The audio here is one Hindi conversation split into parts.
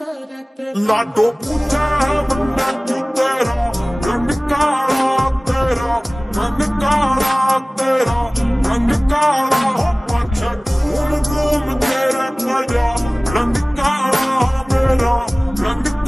करत लाडो पूछा तेरा मन काला तेरा मन काला तेरा मन काला हो घूम तेरा पड़ा, रंग काला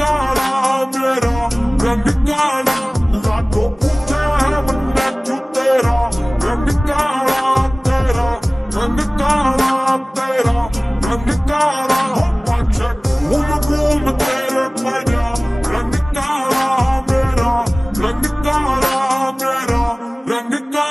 काला मेरा, रंग काला, लाडो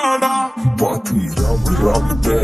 राणा बात हुई राम राम दे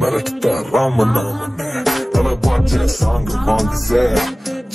मैं रटता राम नाम ने। तले बाजे सांग वांग से।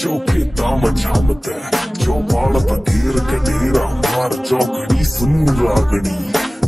जो के दाम झाम दे जो बाल बधीर के ढेरा मार चौकड़ी सुनू रागनी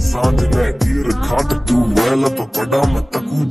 साँझ में गिर खाट तू वेलब बड़ा मत तकू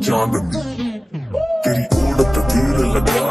तेरी ओढ़ तदीर लगा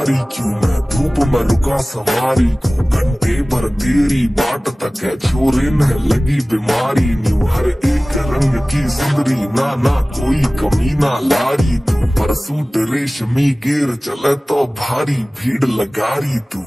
धूप में रुका सवारी को घंटे भर तेरी बाट तक है छोरे न लगी बीमारी, न्यू हर एक रंग की सुंदरी, ना ना, कोई कमी ना लारी, तू पर सूट रेशमी गेर चले तो भारी भीड़ लगा रही तू।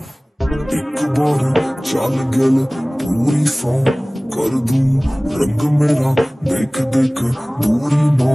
एक बार चल गल पूरी सौ कर दू, रंग मेरा देख देख दूरी ना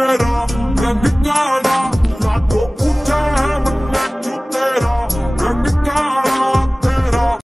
Será la picada